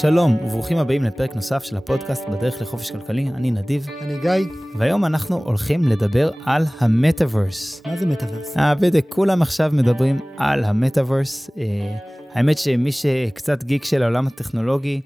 שלום, וברוכים הבאים לפרק נוסף של הפודקאסט בדרך לחופש כלכלי. אני נדיב. אני גיא. והיום אנחנו הולכים לדבר על המטאוורס. מה זה מטאוורס? אה, בדיוק, כולם עכשיו מדברים על המטאוורס. אה, האמת שמי שקצת גיק של העולם הטכנולוגי,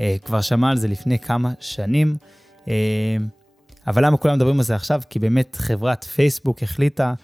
אה, כבר שמע על זה לפני כמה שנים. אה, אבל למה כולם מדברים על זה עכשיו? כי באמת חברת פייסבוק החליטה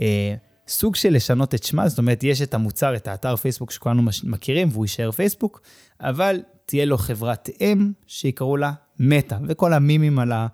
אה, סוג של לשנות את שמה, זאת אומרת, יש את המוצר, את האתר פייסבוק שכולנו מכירים, והוא יישאר פייסבוק, אבל תהיה לו חברת אם שיקראו לה מטא, וכל המימים על, ה,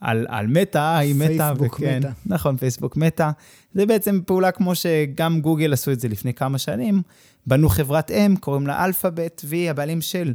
על, על מטא, היא מטא, וכן, מטא. נכון, פייסבוק מטא. זה בעצם פעולה כמו שגם גוגל עשו את זה לפני כמה שנים, בנו חברת אם, קוראים לה אלפאבית, והיא הבעלים של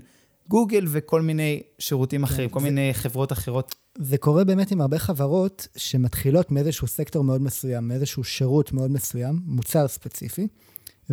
גוגל וכל מיני שירותים כן, אחרים, כל זה... מיני חברות אחרות. זה קורה באמת עם הרבה חברות שמתחילות מאיזשהו סקטור מאוד מסוים, מאיזשהו שירות מאוד מסוים, מוצר ספציפי,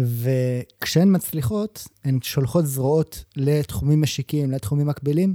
וכשהן מצליחות, הן שולחות זרועות לתחומים משיקים, לתחומים מקבילים,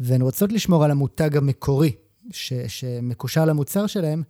והן רוצות לשמור על המותג המקורי ש, שמקושר למוצר שלהם,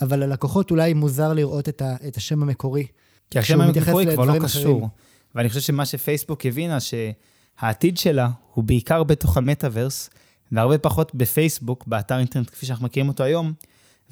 אבל ללקוחות אולי מוזר לראות את, ה, את השם המקורי. כי השם המקורי כבר לא קשור. אחרים. ואני חושב שמה שפייסבוק הבינה, שהעתיד שלה הוא בעיקר בתוך המטאוורס, והרבה פחות בפייסבוק, באתר אינטרנט כפי שאנחנו מכירים אותו היום,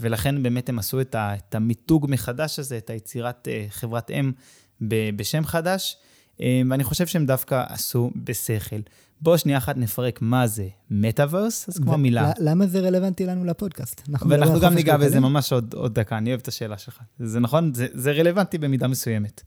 ולכן באמת הם עשו את, ה, את המיתוג מחדש הזה, את היצירת uh, חברת אם בשם חדש, um, ואני חושב שהם דווקא עשו בשכל. בואו שנייה אחת נפרק מה זה מטאוורס, אז כמו מילה. למה זה רלוונטי לנו לפודקאסט? ואנחנו גם ניגע בזה ממש עוד, עוד דקה, אני אוהב את השאלה שלך. זה נכון? זה, זה רלוונטי במידה מסוימת.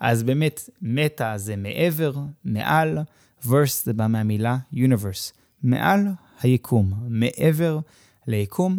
אז באמת, מטא זה מעבר, מעל, ורס זה בא מהמילה universe. מעל היקום, מעבר ליקום,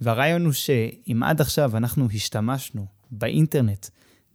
והרעיון הוא שאם עד עכשיו אנחנו השתמשנו באינטרנט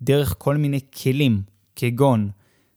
דרך כל מיני כלים, כגון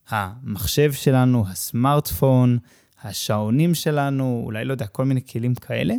המחשב שלנו, הסמארטפון, השעונים שלנו, אולי לא יודע, כל מיני כלים כאלה,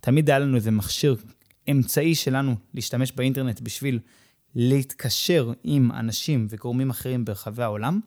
תמיד היה לנו איזה מכשיר, אמצעי שלנו להשתמש באינטרנט בשביל להתקשר עם אנשים וגורמים אחרים ברחבי העולם.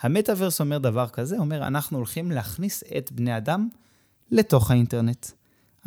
המטאוורס אומר דבר כזה, אומר, אנחנו הולכים להכניס את בני אדם לתוך האינטרנט.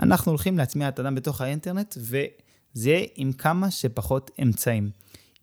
אנחנו הולכים להטמיע את האדם בתוך האינטרנט, וזה עם כמה שפחות אמצעים.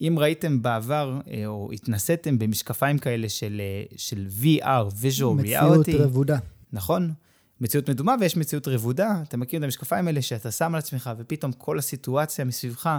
אם ראיתם בעבר, אה, או התנסיתם במשקפיים כאלה של, אה, של VR, visual reality. מציאות רבודה. נכון. מציאות מדומה ויש מציאות רבודה. אתה מכיר את המשקפיים האלה שאתה שם על עצמך, ופתאום כל הסיטואציה מסביבך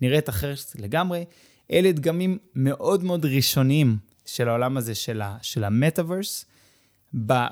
נראית אחרת לגמרי. אלה דגמים מאוד מאוד ראשוניים של העולם הזה של, ה, של המטאוורס.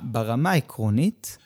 ברמה העקרונית,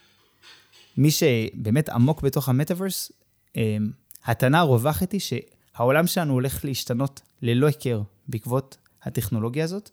מי שבאמת עמוק בתוך המטאוורס, אמ, הטענה הרווחת היא שהעולם שלנו הולך להשתנות ללא היכר בעקבות הטכנולוגיה הזאת,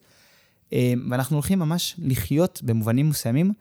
אמ, ואנחנו הולכים ממש לחיות במובנים מסוימים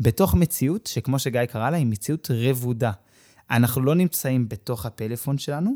בתוך מציאות שכמו שגיא קרא לה, היא מציאות רבודה. אנחנו לא נמצאים בתוך הפלאפון שלנו,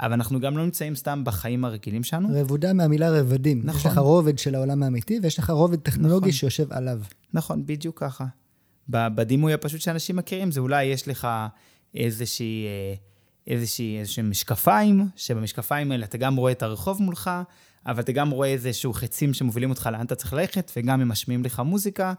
אבל אנחנו גם לא נמצאים סתם בחיים הרגילים שלנו. רבודה מהמילה רבדים. נכון. יש לך רובד של העולם האמיתי, ויש לך רובד טכנולוגי נכון. שיושב עליו. נכון, בדיוק ככה. בדימוי הפשוט שאנשים מכירים, זה אולי יש לך איזושהי, אה, איזושהי, איזושהי משקפיים, שבמשקפיים האלה אתה גם רואה את הרחוב מולך, אבל אתה גם רואה איזשהו חצים שמובילים אותך לאן אתה צריך ללכת, וגם הם משמיעים לך מוזיקה,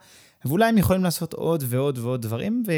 ואולי הם יכולים לעשות עוד ועוד ועוד דברים, ו...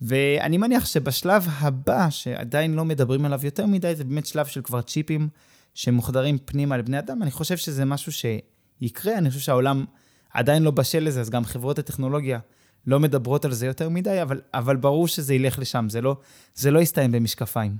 ואני מניח שבשלב הבא, שעדיין לא מדברים עליו יותר מדי, זה באמת שלב של כבר צ'יפים שמוחדרים פנימה לבני אדם. אני חושב שזה משהו שיקרה, אני חושב שהעולם עדיין לא בשל לזה, אז גם חברות הטכנולוגיה לא מדברות על זה יותר מדי, אבל, אבל ברור שזה ילך לשם, זה לא, זה לא יסתיים במשקפיים.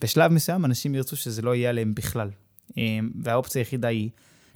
בשלב מסוים אנשים ירצו שזה לא יהיה עליהם בכלל. אמ, והאופציה היחידה היא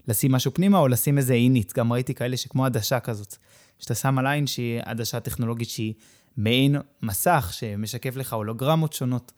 לשים משהו פנימה או לשים איזה אינית. גם ראיתי כאלה שכמו עדשה כזאת, שאתה שם על עין שהיא עדשה טכנולוגית שהיא מעין מסך שמשקף לך הולוגרמות שונות.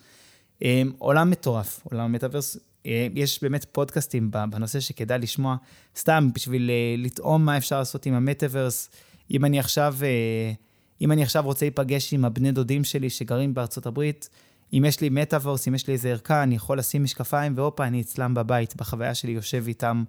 אמ, עולם מטורף, עולם המטאוורס. אמ, יש באמת פודקאסטים בנושא שכדאי לשמוע, סתם בשביל אה, לטעום מה אפשר לעשות עם המטאוורס. אם אני עכשיו, אה, אם אני עכשיו רוצה להיפגש עם הבני דודים שלי שגרים בארצות הברית, אם יש לי מטאוורס, אם יש לי איזה ערכה, אני יכול לשים משקפיים, והופה, אני אצלם בבית, בחוויה שלי יושב איתם.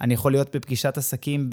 אני יכול להיות בפגישת עסקים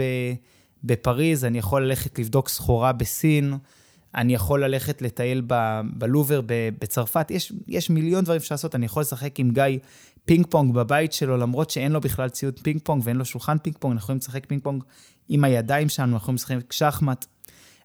בפריז, אני יכול ללכת לבדוק סחורה בסין, אני יכול ללכת לטייל בלובר בצרפת, יש, יש מיליון דברים אפשר לעשות, אני יכול לשחק עם גיא פינג פונג בבית שלו, למרות שאין לו בכלל ציוד פינג פונג ואין לו שולחן פינג פונג, אנחנו יכולים לשחק פינג פונג עם הידיים שלנו, אנחנו יכולים לשחק שחמט.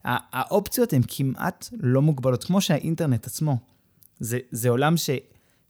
האופציות הן כמעט לא מוגבלות, כמו שהאינטרנט עצמו. זה, זה עולם ש,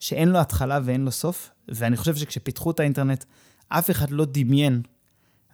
שאין לו התחלה ואין לו סוף, ואני חושב שכשפיתחו את האינטרנט, אף אחד לא דמיין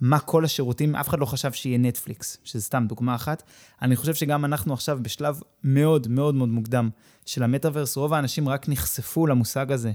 מה כל השירותים, אף אחד לא חשב שיהיה נטפליקס, שזה סתם דוגמה אחת. אני חושב שגם אנחנו עכשיו בשלב מאוד מאוד מאוד מוקדם של המטאוורס, רוב האנשים רק נחשפו למושג הזה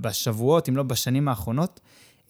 בשבועות, אם לא בשנים האחרונות.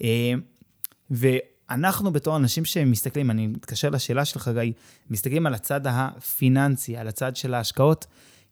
אה, ואנחנו בתור אנשים שמסתכלים, אני מתקשר לשאלה שלך, גיא, מסתכלים על הצד הפיננסי, על הצד של ההשקעות,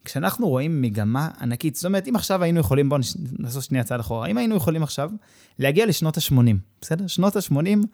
כשאנחנו רואים מגמה ענקית, זאת אומרת, אם עכשיו היינו יכולים, בואו נעשות שנייה צעד אחורה, אם היינו יכולים עכשיו להגיע לשנות ה-80, בסדר? שנות ה-80,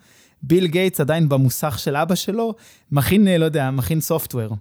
ביל גייטס עדיין במוסך של אבא שלו, מכין, לא יודע, מכין software.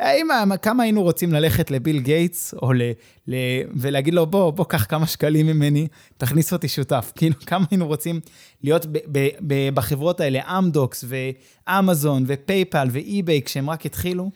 האם, כמה היינו רוצים ללכת לביל גייטס, או ל, ל, ולהגיד לו, בוא, בוא, קח כמה שקלים ממני, תכניס אותי שותף. כאילו, כמה היינו רוצים להיות ב, ב, ב, בחברות האלה, אמדוקס, ואמזון, ופייפל, ואי-ביי, כשהם רק התחילו.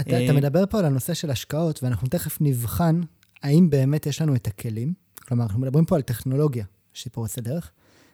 אתה, אתה אה, מדבר פה על הנושא של השקעות, ואנחנו תכף נבחן האם באמת יש לנו את הכלים, כלומר, אנחנו מדברים פה על טכנולוגיה שהיא פורצת דרך,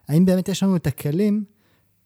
האם באמת יש לנו את הכלים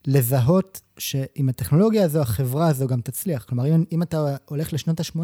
לזהות שעם הטכנולוגיה הזו, החברה הזו גם תצליח. כלומר, אם, אם אתה הולך לשנות ה-80,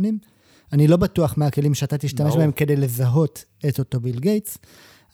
אני לא בטוח מה הכלים שאתה תשתמש בהם כדי לזהות את אותו ביל גייטס,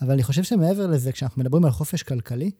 אבל אני חושב שמעבר לזה, כשאנחנו מדברים על חופש כלכלי,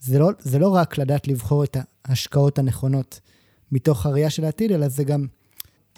זה לא, זה לא רק לדעת לבחור את ההשקעות הנכונות מתוך הראייה של העתיד, אלא זה גם,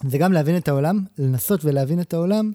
זה גם להבין את העולם, לנסות ולהבין את העולם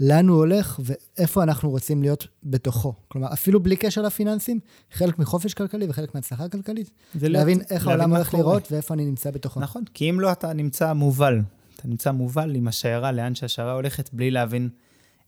לאן הוא הולך ואיפה אנחנו רוצים להיות בתוכו. כלומר, אפילו בלי קשר לפיננסים, חלק מחופש כלכלי וחלק מהצלחה כלכלית, להבין איך העולם הולך לראות ואיפה אני נמצא בתוכו. נכון, כי אם לא, אתה נמצא מובל. אתה נמצא מובל עם השיירה, לאן שהשיירה הולכת, בלי להבין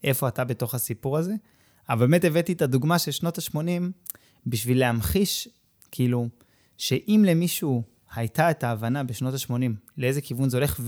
איפה אתה בתוך הסיפור הזה. אבל באמת הבאתי את הדוגמה של שנות ה-80 בשביל להמחיש, כאילו, שאם למישהו הייתה את ההבנה בשנות ה-80 לאיזה כיוון זה הולך,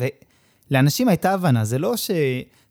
ולאנשים הייתה הבנה, זה לא ש...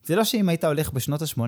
זה לא שאם היית הולך בשנות ה-80,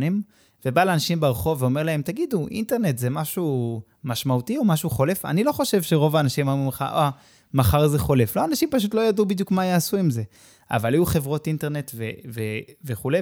ובא לאנשים ברחוב ואומר להם, תגידו, אינטרנט זה משהו משמעותי או משהו חולף? אני לא חושב שרוב האנשים אמרו לך, אה, מחר זה חולף. לא, אנשים פשוט לא ידעו בדיוק מה יעשו עם זה. אבל היו חברות אינטרנט ו- ו- וכולי,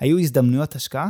והיו הזדמנויות השקעה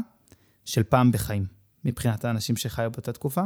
של פעם בחיים, מבחינת האנשים שחיו באותה תקופה.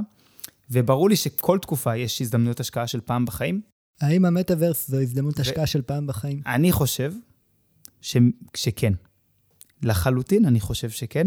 וברור לי שכל תקופה יש הזדמנויות השקעה של פעם בחיים. האם המטאוורס זו הזדמנות השקעה של פעם בחיים? אני חושב ש- שכן. לחלוטין, אני חושב שכן.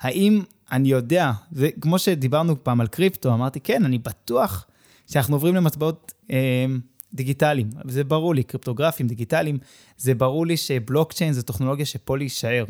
האם אני יודע, זה כמו שדיברנו פעם על קריפטו, אמרתי, כן, אני בטוח שאנחנו עוברים למטבעות אה, דיגיטליים. זה ברור לי, קריפטוגרפים, דיגיטליים, זה ברור לי שבלוקצ'יין זה טכנולוגיה שפה להישאר.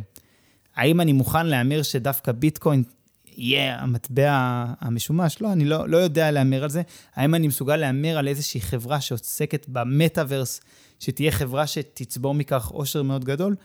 האם אני מוכן להמר שדווקא ביטקוין יהיה המטבע המשומש? לא, אני לא, לא יודע להמר על זה. האם אני מסוגל להמר על איזושהי חברה שעוסקת במטאוורס, שתהיה חברה שתצבור מכך עושר מאוד גדול?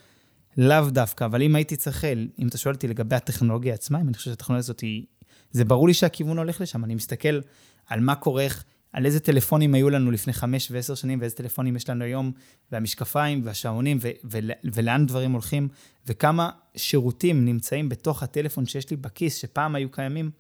לאו דווקא, אבל אם הייתי צריך, אם אתה שואל אותי לגבי הטכנולוגיה עצמה, אם אני חושב שהטכנולוגיה הזאת היא... זה ברור לי שהכיוון הולך לשם, אני מסתכל על מה קורה, על איזה טלפונים היו לנו לפני חמש ועשר שנים, ואיזה טלפונים יש לנו היום, והמשקפיים והשעונים, ו- ו- ולאן דברים הולכים, וכמה שירותים נמצאים בתוך הטלפון שיש לי בכיס, שפעם היו קיימים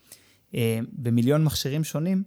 אה, במיליון מכשירים שונים,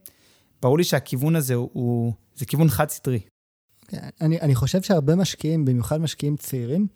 ברור לי שהכיוון הזה הוא, הוא זה כיוון חד-סטרי. כן, אני, אני חושב שהרבה משקיעים, במיוחד משקיעים צעירים,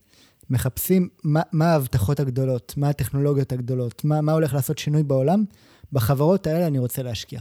מחפשים מה, מה ההבטחות הגדולות, מה הטכנולוגיות הגדולות, מה, מה הולך לעשות שינוי בעולם, בחברות האלה אני רוצה להשקיע.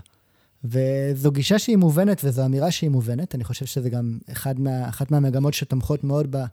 וזו גישה שהיא מובנת וזו אמירה שהיא מובנת. אני חושב שזה גם אחד מה, אחת מהמגמות שתומכות מאוד ב,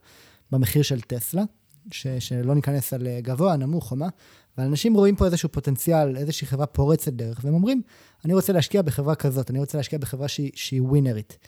במחיר של טסלה, ש, שלא ניכנס על גבוה, נמוך או מה, אבל אנשים רואים פה איזשהו פוטנציאל, איזושהי חברה פורצת דרך, והם אומרים, אני רוצה להשקיע בחברה כזאת, אני רוצה להשקיע בחברה שהיא, שהיא ווינרית.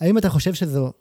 האם אתה חושב שזו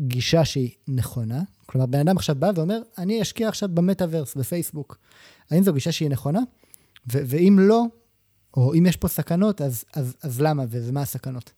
גישה שהיא נכונה? כלומר, בן אדם עכשיו בא ואומר, אני אשקיע עכשיו במטאוורס, בפייסבוק. האם זו גישה שהיא נכונה? ו- ואם לא, או אם יש פה סכנות, אז, אז, אז למה ומה הסכנות?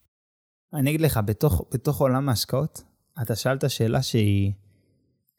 אני אגיד לך, בתוך, בתוך עולם ההשקעות, אתה שאלת שאלה שהיא,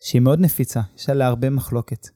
שהיא מאוד נפיצה, יש עליה הרבה מחלוקת.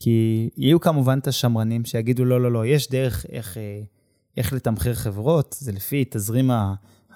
כי יהיו כמובן את השמרנים שיגידו, לא, לא, לא, יש דרך איך, אה, איך לתמחר חברות, זה לפי תזרים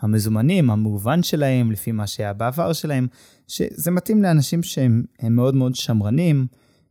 המזומנים, המובן שלהם, לפי מה שהיה בעבר שלהם, שזה מתאים לאנשים שהם מאוד מאוד שמרנים,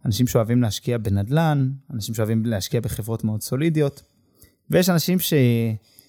אנשים שאוהבים להשקיע בנדל"ן, אנשים שאוהבים להשקיע בחברות מאוד סולידיות, ויש אנשים ש...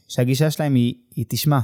שהגישה שלהם היא, היא, תשמע,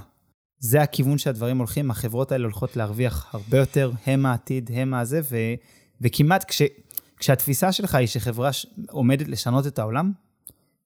זה הכיוון שהדברים הולכים, החברות האלה הולכות להרוויח הרבה יותר, הם העתיד, הם הזה, ו... וכמעט כש... כשהתפיסה שלך היא שחברה ש... עומדת לשנות את העולם,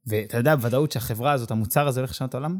ואתה יודע בוודאות שהחברה הזאת, המוצר הזה הולך לשנות את העולם,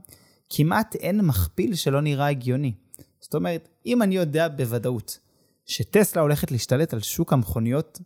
כמעט אין מכפיל שלא נראה הגיוני. זאת אומרת, אם אני יודע בוודאות שטסלה הולכת להשתלט על שוק המכוניות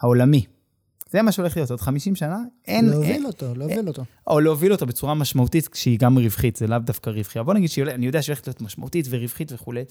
העולמי, זה מה שהולך להיות עוד 50 שנה. אין... להוביל אין, אותו, להוביל אותו. או להוביל אותו בצורה משמעותית, כשהיא גם רווחית, זה לאו דווקא רווחי. אבל בוא נגיד שאני יודע שהיא הולכת להיות משמעותית ורווחית וכולי,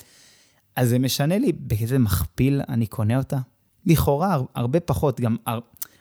אז זה משנה לי באיזה מכפיל אני קונה אותה. לכאורה, הרבה פחות, גם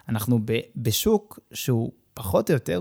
אנחנו בשוק שהוא פחות או יותר,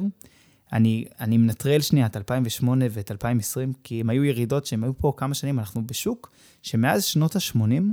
אני, אני מנטרל שנייה את 2008 ואת 2020, כי הם היו ירידות שהם היו פה כמה שנים, אנחנו בשוק שמאז שנות ה-80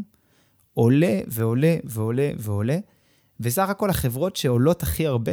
עולה ועולה ועולה ועולה, וסך הכל החברות שעולות הכי הרבה,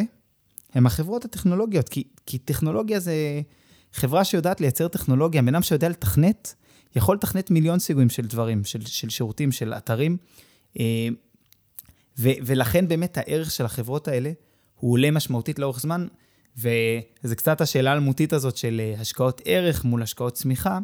הן החברות הטכנולוגיות, כי, כי טכנולוגיה זה חברה שיודעת לייצר טכנולוגיה, בן אדם שיודע לתכנת, יכול לתכנת מיליון סיגויים של דברים, של, של שירותים, של אתרים, אה, ו, ולכן באמת הערך של החברות האלה הוא עולה משמעותית לאורך זמן, וזה קצת השאלה האלמותית הזאת של אה, השקעות ערך מול השקעות צמיחה.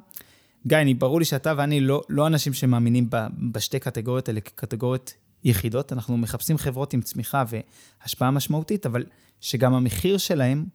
גיא, אני, ברור לי שאתה ואני לא, לא אנשים שמאמינים ב, בשתי קטגוריות האלה כקטגוריות יחידות. אנחנו מחפשים חברות עם צמיחה והשפעה משמעותית, אבל שגם המחיר שלהם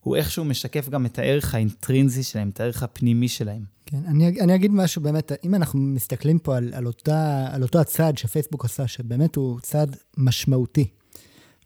הוא איכשהו משקף גם את הערך האינטרינזי שלהם, את הערך הפנימי שלהם. כן, אני, אני אגיד משהו באמת, אם אנחנו מסתכלים פה על, על, אותה, על אותו הצעד שפייסבוק עשה, שבאמת הוא צעד משמעותי,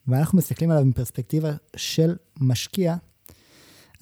ואנחנו מסתכלים עליו מפרספקטיבה של משקיע,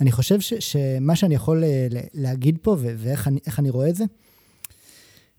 אני חושב ש, שמה שאני יכול אה, להגיד פה, ואיך אני, אני רואה את זה,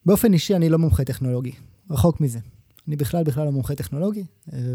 באופן אישי אני לא מומחה טכנולוגי, רחוק מזה. אני בכלל בכלל לא מומחה טכנולוגי,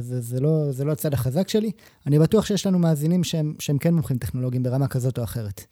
זה, זה, לא, זה לא הצד החזק שלי. אני בטוח שיש לנו מאזינים שהם, שהם כן מומחים טכנולוגיים ברמה כזאת או אחרת.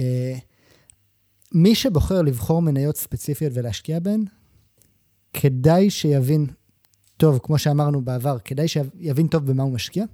אה, מי שבוחר לבחור מניות ספציפיות ולהשקיע בהן, כדאי שיבין טוב, כמו שאמרנו בעבר, כדאי שיבין טוב במה הוא משקיע,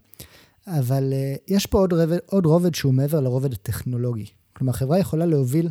אבל uh, יש פה עוד רובד, עוד רובד שהוא מעבר לרובד הטכנולוגי. כלומר, חברה יכולה להוביל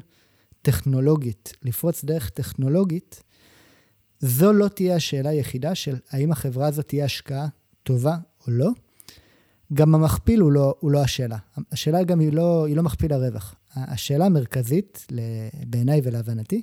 טכנולוגית, לפרוץ דרך טכנולוגית, זו לא תהיה השאלה היחידה של האם החברה הזאת תהיה השקעה טובה או לא. גם המכפיל הוא לא, הוא לא השאלה. השאלה גם היא לא, היא לא מכפיל הרווח. השאלה המרכזית, בעיניי ולהבנתי,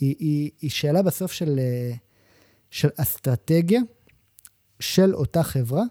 היא, היא, היא שאלה בסוף של, של אסטרטגיה של אותה חברה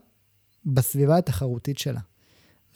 בסביבה התחרותית שלה.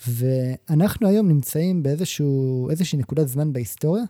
ואנחנו היום נמצאים באיזושהי נקודת זמן בהיסטוריה,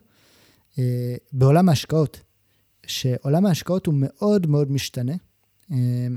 אה, בעולם ההשקעות, שעולם ההשקעות הוא מאוד מאוד משתנה. אה,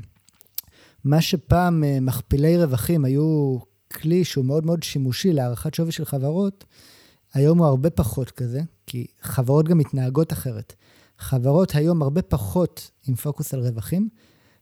מה שפעם אה, מכפילי רווחים היו כלי שהוא מאוד מאוד שימושי להערכת שווי של חברות, היום הוא הרבה פחות כזה, כי חברות גם מתנהגות אחרת. חברות היום הרבה פחות עם פוקוס על רווחים,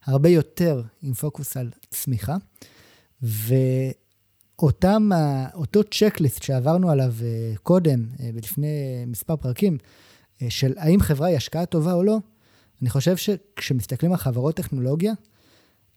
הרבה יותר עם פוקוס על צמיחה, ואותם, אותו צ'קליסט שעברנו עליו אה, קודם, אה, לפני מספר פרקים, אה, של האם חברה היא השקעה טובה או לא, אני חושב שכשמסתכלים על חברות טכנולוגיה,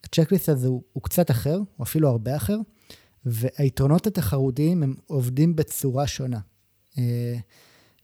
הצ'קליסט הזה הוא, הוא קצת אחר, או אפילו הרבה אחר, והיתרונות התחרותיים הם עובדים בצורה שונה.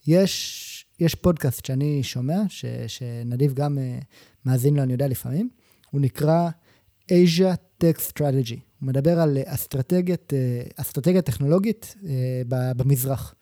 יש יש פודקאסט שאני שומע, ש, שנדיב גם uh, מאזין לו, אני יודע לפעמים, הוא נקרא Asia Tech Strategy. הוא מדבר על אסטרטגיית, uh, אסטרטגיה טכנולוגית uh, במזרח.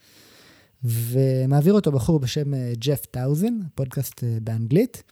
ומעביר אותו בחור בשם ג'ף טאוזן, פודקאסט באנגלית,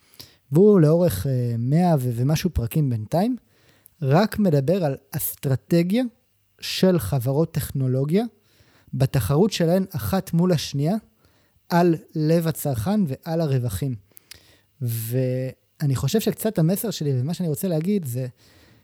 והוא לאורך uh, 100 ומשהו פרקים בינתיים, רק מדבר על אסטרטגיה של חברות טכנולוגיה בתחרות שלהן אחת מול השנייה על לב הצרכן ועל הרווחים. ואני חושב שקצת המסר שלי ומה שאני רוצה להגיד זה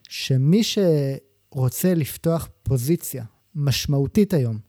שמי שרוצה לפתוח פוזיציה משמעותית היום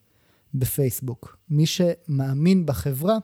בפייסבוק, מי שמאמין בחברה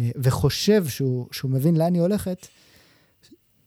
אה, וחושב שהוא, שהוא מבין לאן היא הולכת,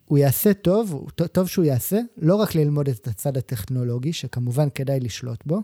הוא יעשה טוב, טוב שהוא יעשה, לא רק ללמוד את הצד הטכנולוגי, שכמובן כדאי לשלוט בו,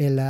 אלא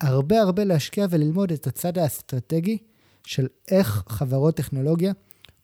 הרבה הרבה להשקיע וללמוד את הצד האסטרטגי של איך חברות טכנולוגיה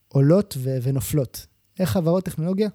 עולות ו- ונופלות. איך חברות טכנולוגיה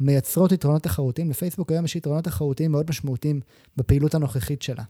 מייצרות יתרונות תחרותיים. לפייסבוק היום יש יתרונות תחרותיים מאוד משמעותיים בפעילות הנוכחית שלה.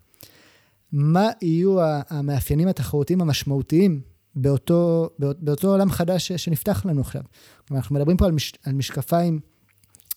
מה יהיו המאפיינים התחרותיים המשמעותיים באותו, באותו עולם חדש שנפתח לנו עכשיו? כלומר, אנחנו מדברים פה על, מש, על משקפיים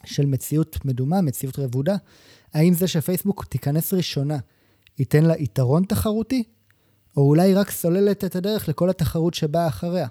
של מציאות מדומה, מציאות רבודה. האם זה שפייסבוק תיכנס ראשונה ייתן לה יתרון תחרותי, או אולי רק סוללת את הדרך לכל התחרות שבאה אחריה.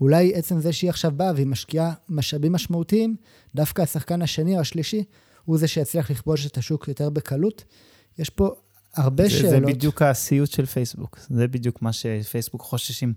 אולי עצם זה שהיא עכשיו באה והיא משקיעה משאבים משמעותיים, דווקא השחקן השני או השלישי הוא זה שיצליח לכבוש את השוק יותר בקלות. יש פה הרבה זה, שאלות. זה בדיוק הסיוט של פייסבוק, זה בדיוק מה שפייסבוק חוששים.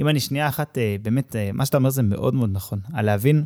אם אני שנייה אחת, אה, באמת, אה, מה שאתה אומר זה מאוד מאוד נכון. על להבין,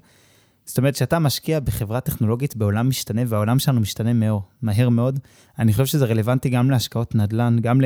זאת אומרת, כשאתה משקיע בחברה טכנולוגית בעולם משתנה, והעולם שלנו משתנה מהר, מהר מאוד, אני חושב שזה רלוונטי גם להשקעות נדל"ן, גם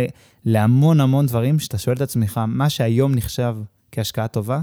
להמון המון דברים, שאתה שואל את עצמך, מה שהיום נחשב כהשקעה טובה,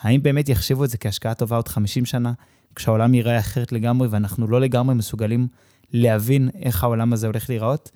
האם באמת יחשבו את זה כהשקעה טובה עוד 50 שנה, כשהעולם ייראה אחרת לגמרי, ואנחנו לא לגמרי מסוגלים להבין איך העולם הזה הולך להיראות?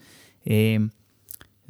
אה,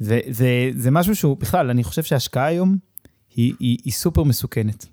וזה משהו שהוא, בכלל, אני חושב שההשקעה היום היא, היא, היא סופר מסוכנת.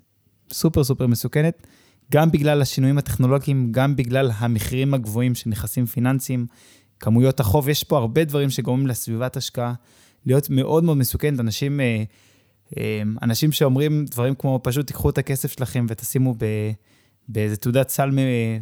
סופר סופר מסוכנת. גם בגלל השינויים הטכנולוגיים, גם בגלל המחירים הגבוהים של נכסים פיננסיים, כמויות החוב, יש פה הרבה דברים שגורמים לסביבת השקעה להיות מאוד מאוד מסוכנת. אנשים, אה, אה, אנשים שאומרים דברים כמו, פשוט תיקחו את הכסף שלכם ותשימו ב, באיזה תעודת סל,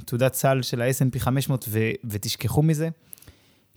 תעודת סל של ה-S&P 500 ו, ותשכחו מזה,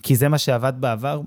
כי זה מה שעבד בעבר.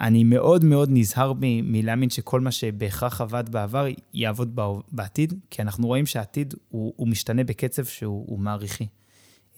אני מאוד מאוד נזהר מ- מלהאמין שכל מה שבהכרח עבד בעבר יעבוד בעתיד, כי אנחנו רואים שהעתיד הוא, הוא משתנה בקצב שהוא מעריכי,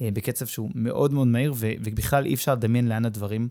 אה, בקצב שהוא מאוד מאוד מהיר, ו- ובכלל אי אפשר לדמיין לאן הדברים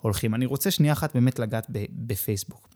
הולכים. אני רוצה שנייה אחת באמת לגעת בפייסבוק.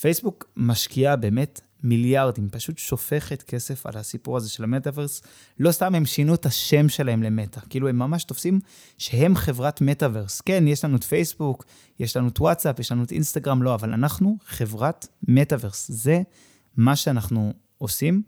פייסבוק משקיעה באמת מיליארדים, פשוט שופכת כסף על הסיפור הזה של המטאוורס. לא סתם הם שינו את השם שלהם למטא, כאילו הם ממש תופסים שהם חברת מטאוורס. כן, יש לנו את פייסבוק, יש לנו את וואטסאפ, יש לנו את אינסטגרם, לא, אבל אנחנו חברת מטאוורס. זה מה שאנחנו עושים.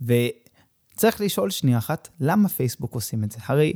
וצריך לשאול שנייה אחת, למה פייסבוק עושים את זה? הרי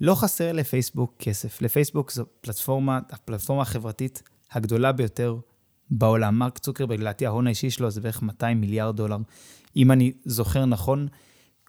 לא חסר לפייסבוק כסף. לפייסבוק זו פלטפורמה, הפלטפורמה החברתית הגדולה ביותר בעולם. מרק צוקרברג, לדעתי ההון האישי שלו זה בערך 200 מיליארד דולר. אם אני זוכר נכון,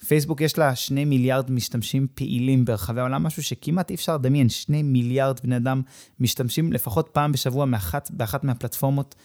פייסבוק יש לה 2 מיליארד משתמשים פעילים ברחבי העולם, משהו שכמעט אי אפשר לדמיין, 2 מיליארד בני אדם משתמשים לפחות פעם בשבוע מאחת, באחת מהפלטפורמות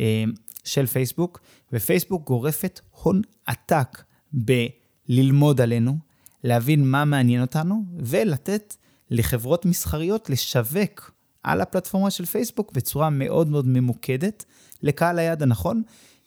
אה, של פייסבוק, ופייסבוק גורפת הון עתק בללמוד עלינו, להבין מה מעניין אותנו, ולתת לחברות מסחריות לשווק על הפלטפורמה של פייסבוק בצורה מאוד מאוד ממוקדת לקהל היד הנכון.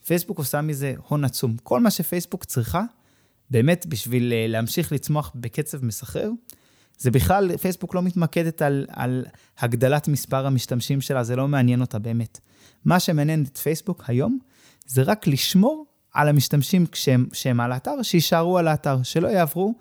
פייסבוק עושה מזה הון עצום. כל מה שפייסבוק צריכה, באמת בשביל אה, להמשיך לצמוח בקצב מסחרר, זה בכלל, פייסבוק לא מתמקדת על, על הגדלת מספר המשתמשים שלה, זה לא מעניין אותה באמת. מה שמעניין את פייסבוק היום, זה רק לשמור על המשתמשים כשהם, כשהם על האתר, שיישארו על האתר, שלא יעברו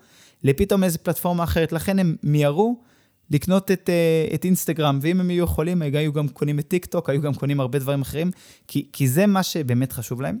לפתאום איזה פלטפורמה אחרת. לכן הם מיהרו לקנות את, uh, את אינסטגרם, ואם הם יהיו יכולים, היו גם קונים את טיק טוק, היו גם קונים הרבה דברים אחרים, כי, כי זה מה שבאמת חשוב להם.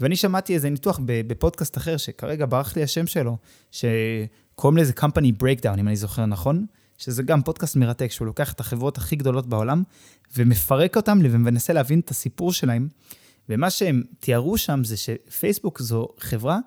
ואני שמעתי איזה ניתוח בפודקאסט אחר, שכרגע ברח לי השם שלו, שקוראים לזה company breakdown, אם אני זוכר נכון, שזה גם פודקאסט מרתק, שהוא לוקח את החברות הכי גדולות בעולם, ומפרק אותם ומנסה להבין את הסיפור שלהם. ומה שהם תיארו שם זה שפייסבוק זו חברה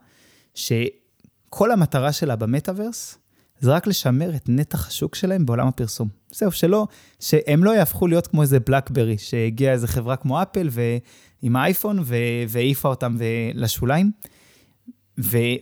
שכל המטרה שלה במטאוורס זה רק לשמר את נתח השוק שלהם בעולם הפרסום. זהו, שלא, שהם לא יהפכו להיות כמו איזה בלקברי, שהגיעה איזה חברה כמו אפל ועם האייפון והעיפה אותם לשוליים.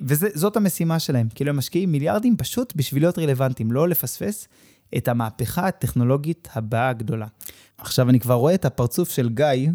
וזאת המשימה שלהם, כאילו הם משקיעים מיליארדים פשוט בשביל להיות רלוונטיים, לא לפספס את המהפכה הטכנולוגית הבאה הגדולה. עכשיו, אני כבר רואה את הפרצוף של גיא,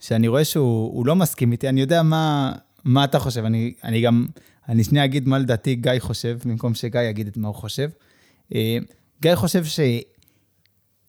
שאני רואה שהוא לא מסכים איתי, אני יודע מה, מה אתה חושב, אני, אני גם אני שנייה אגיד מה לדעתי גיא חושב, במקום שגיא יגיד את מה הוא חושב. אה, גיא חושב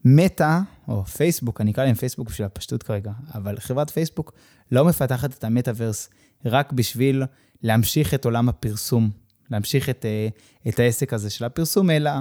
שמטא, או פייסבוק, אני אקרא להם פייסבוק בשביל הפשטות כרגע, אבל חברת פייסבוק לא מפתחת את המטאוורס רק בשביל להמשיך את עולם הפרסום, להמשיך את, אה, את העסק הזה של הפרסום, אלא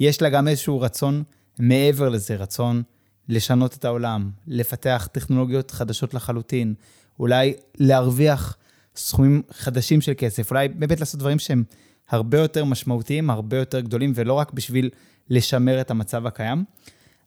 יש לה גם איזשהו רצון מעבר לזה, רצון לשנות את העולם, לפתח טכנולוגיות חדשות לחלוטין, אולי להרוויח סכומים חדשים של כסף, אולי באמת לעשות דברים שהם הרבה יותר משמעותיים, הרבה יותר גדולים, ולא רק בשביל לשמר את המצב הקיים.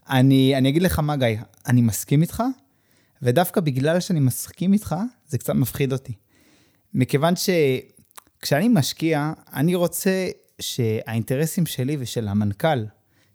אני, אני אגיד לך מה, גיא, אני מסכים איתך, ודווקא בגלל שאני מסכים איתך, זה קצת מפחיד אותי. מכיוון שכשאני משקיע, אני רוצה שהאינטרסים שלי ושל המנכ"ל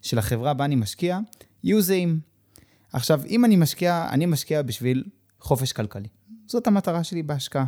של החברה בה אני משקיע, יהיו זהים. עכשיו, אם אני משקיע, אני משקיע בשביל חופש כלכלי. זאת המטרה שלי בהשקעה.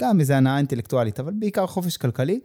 גם איזו הנאה אינטלקטואלית, אבל בעיקר חופש כלכלי.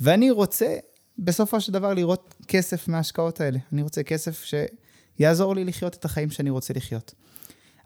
ואני רוצה בסופו של דבר לראות כסף מההשקעות האלה. אני רוצה כסף שיעזור לי לחיות את החיים שאני רוצה לחיות.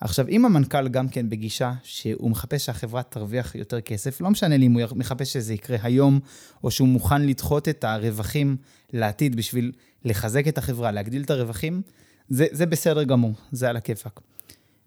עכשיו, אם המנכ"ל גם כן בגישה שהוא מחפש שהחברה תרוויח יותר כסף, לא משנה לי אם הוא מחפש שזה יקרה היום, או שהוא מוכן לדחות את הרווחים לעתיד בשביל לחזק את החברה, להגדיל את הרווחים, זה, זה בסדר גמור, זה על הכיפאק.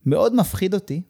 מאוד מפחיד אותי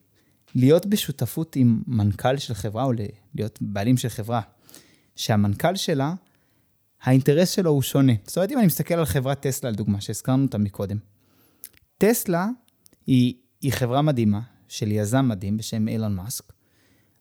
להיות בשותפות עם מנכ"ל של חברה, או להיות בעלים של חברה, שהמנכ"ל שלה, האינטרס שלו הוא שונה. זאת אומרת, אם אני מסתכל על חברת טסלה, לדוגמה, שהזכרנו אותה מקודם, טסלה היא, היא חברה מדהימה, של יזם מדהים בשם אילון מאסק.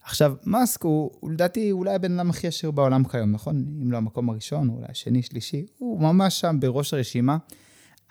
עכשיו, מאסק הוא, הוא לדעתי אולי הבן אדם הכי עשיר בעולם כיום, נכון? אם לא המקום הראשון, אולי השני, שלישי, הוא ממש שם בראש הרשימה.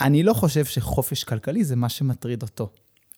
אני לא חושב שחופש כלכלי זה מה שמטריד אותו.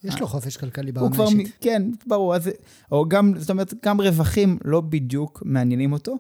יש לו חופש כלכלי ברמה אישית. כן, ברור. אז, או גם, זאת אומרת, גם רווחים לא בדיוק מעניינים אותו.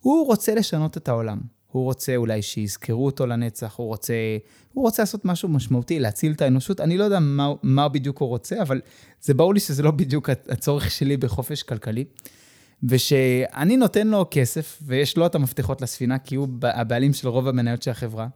הוא רוצה לשנות את העולם. הוא רוצה אולי שיזכרו אותו לנצח, הוא רוצה, הוא רוצה לעשות משהו משמעותי, להציל את האנושות. אני לא יודע מה, מה בדיוק הוא רוצה, אבל זה ברור לי שזה לא בדיוק הצורך שלי בחופש כלכלי. ושאני נותן לו כסף, ויש לו את המפתחות לספינה, כי הוא הבעלים של רוב המניות של החברה.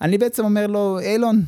אני בעצם אומר לו, אילון,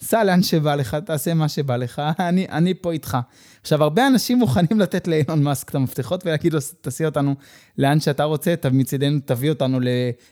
סע לאן שבא לך, תעשה מה שבא לך, אני, אני פה איתך. עכשיו, הרבה אנשים מוכנים לתת לאילון מאסק את המפתחות ולהגיד לו, תסיע אותנו לאן שאתה רוצה, מצידנו תביא אותנו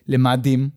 למאדים.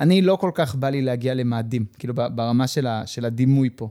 אני לא כל כך בא לי להגיע למאדים, כאילו ברמה של, ה, של הדימוי פה.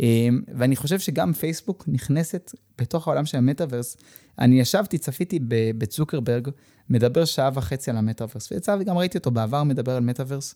אמ, ואני חושב שגם פייסבוק נכנסת בתוך העולם של המטאוורס. אני ישבתי, צפיתי בצוקרברג, מדבר שעה וחצי על המטאוורס, ויצא וגם ראיתי אותו בעבר מדבר על מטאוורס.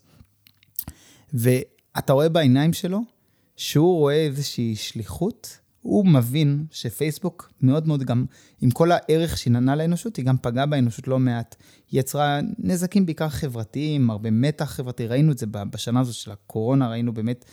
ואתה רואה בעיניים שלו שהוא רואה איזושהי שליחות, הוא מבין שפייסבוק מאוד מאוד גם, עם כל הערך שהיא נתנה לאנושות, היא גם פגעה באנושות לא מעט. היא יצרה נזקים בעיקר חברתיים, הרבה מתח חברתי, ראינו את זה בשנה הזו של הקורונה, ראינו באמת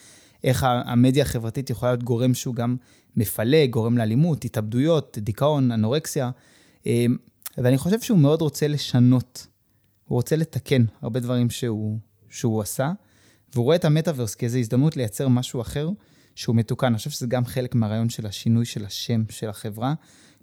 איך המדיה החברתית יכולה להיות גורם שהוא גם מפלג, גורם לאלימות, התאבדויות, דיכאון, אנורקסיה. אמ, ואני חושב שהוא מאוד רוצה לשנות, הוא רוצה לתקן הרבה דברים שהוא, שהוא עשה. והוא רואה את המטאוורס כאיזו הזדמנות לייצר משהו אחר שהוא מתוקן. אני חושב שזה גם חלק מהרעיון של השינוי של השם של החברה,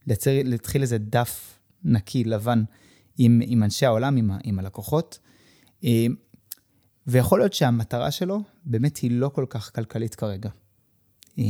לייצר, להתחיל איזה דף נקי, לבן, עם, עם אנשי העולם, עם, עם הלקוחות. אה, ויכול להיות שהמטרה שלו באמת היא לא כל כך כלכלית כרגע. אה,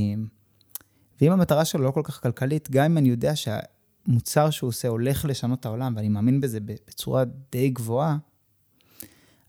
ואם המטרה שלו לא כל כך כלכלית, גם אם אני יודע שהמוצר שהוא עושה הולך לשנות את העולם, ואני מאמין בזה בצורה די גבוהה,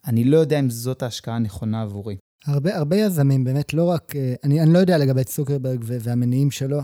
אני לא יודע אם זאת ההשקעה הנכונה עבורי. הרבה, הרבה יזמים, באמת, לא רק, אה, אני, אני לא יודע לגבי צוקרברג והמניעים שלו.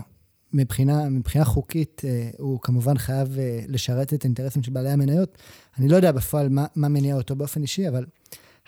מבחינה, מבחינה חוקית, אה, הוא כמובן חייב אה, לשרת את האינטרסים של בעלי המניות. אני לא יודע בפועל מה, מה מניע אותו באופן אישי, אבל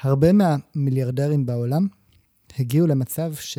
הרבה מהמיליארדרים בעולם הגיעו למצב ש...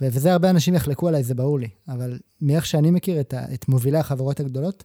וזה הרבה אנשים יחלקו עליי, זה ברור לי, אבל מאיך שאני מכיר את, ה, את מובילי החברות הגדולות,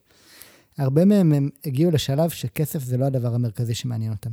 הרבה מהם הם הגיעו לשלב שכסף זה לא הדבר המרכזי שמעניין אותם.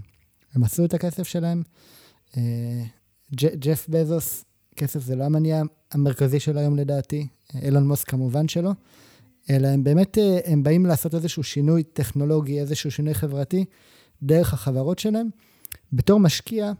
הם עשו את הכסף שלהם. אה, ג'ף בזוס, כסף זה לא המניע המרכזי של היום לדעתי, אילון מוס כמובן שלא, אלא הם באמת, אה, הם באים לעשות איזשהו שינוי טכנולוגי, איזשהו שינוי חברתי, דרך החברות שלהם. בתור משקיע,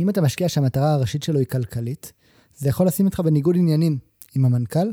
אם אתה משקיע שהמטרה הראשית שלו היא כלכלית, זה יכול לשים אותך בניגוד עניינים עם המנכ"ל.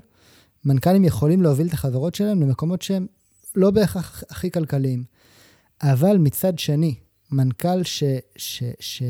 מנכ"לים יכולים להוביל את החברות שלהם למקומות שהם לא בהכרח הכי כלכליים. אבל מצד שני, מנכ"ל ש, ש, ש,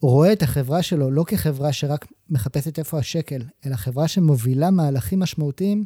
רואה את החברה שלו לא כחברה שרק מחפשת איפה השקל, אלא חברה שמובילה מהלכים משמעותיים,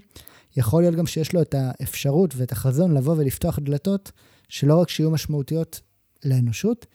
יכול להיות גם שיש לו את האפשרות ואת החזון לבוא ולפתוח דלתות שלא רק שיהיו משמעותיות לאנושות,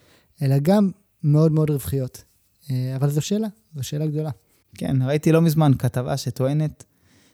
אלא גם מאוד מאוד רווחיות. אה, אבל זו שאלה, זו שאלה גדולה. כן, ראיתי לא מזמן כתבה שטוענת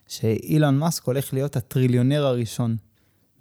שאילון מאסק הולך להיות הטריליונר הראשון.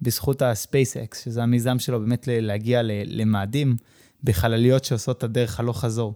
בזכות ה-SpaceX, שזה המיזם שלו באמת להגיע למאדים בחלליות שעושות את הדרך הלוך חזור.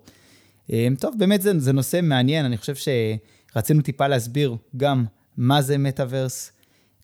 אה, טוב, באמת זה, זה נושא מעניין, אני חושב שרצינו טיפה להסביר גם מה זה מטאוורס,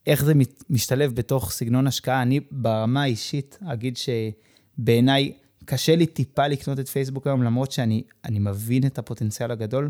איך זה משתלב בתוך סגנון השקעה. אני ברמה האישית אגיד שבעיניי קשה לי טיפה לקנות את פייסבוק היום, למרות שאני מבין את הפוטנציאל הגדול.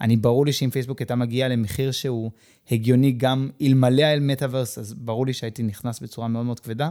אני, ברור לי שאם פייסבוק הייתה מגיעה למחיר שהוא הגיוני גם אלמלא על מטאוורס, אז ברור לי שהייתי נכנס בצורה מאוד מאוד כבדה.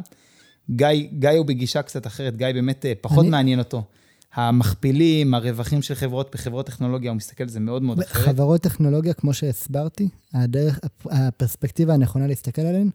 גיא, גיא הוא בגישה קצת אחרת, גיא באמת אה, פחות אני... מעניין אותו. המכפילים, הרווחים של חברות בחברות טכנולוגיה, הוא מסתכל על זה מאוד מאוד אחרת. חברות טכנולוגיה, כמו שהסברתי, הדרך, הפרספקטיבה הנכונה להסתכל עליהן,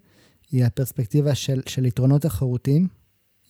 היא הפרספקטיבה של, של יתרונות תחרותיים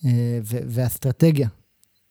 אה, ואסטרטגיה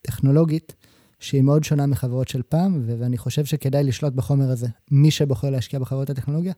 טכנולוגית שהיא מאוד שונה מחברות של פעם, ואני חושב שכדאי לשלוט בחומר הזה. מי שבוחר להשקיע בחברות הטכנולוגיה,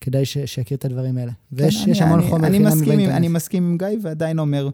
כדאי ש- שיכיר את הדברים האלה. כן, ויש אני, המון אני, חומר חינמי באינטרנט. אני מסכים עם גיא, ועדיין אומר,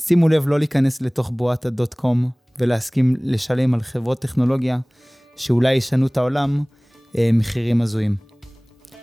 שימו לב לא להיכנס לתוך בועת הדוט קום ולהסכים לשלם על חברות טכנולוגיה שאולי ישנו את העולם, אה, מחירים הזויים.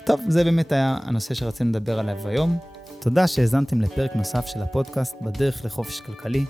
טוב, זה באמת היה הנושא שרצינו לדבר עליו היום. תודה שהאזנתם לפרק נוסף של הפודקאסט בדרך לחופש כלכלי.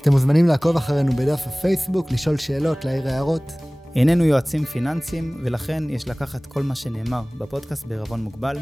אתם מוזמנים לעקוב אחרינו בדף הפייסבוק, לשאול שאלות, להעיר הערות. איננו יועצים פיננסיים, ולכן יש לקחת כל מה שנאמר בפודקאסט בערבון מוגבל.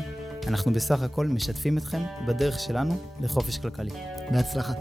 אנחנו בסך הכל משתפים אתכם בדרך שלנו לחופש כלכלי. בהצלחה.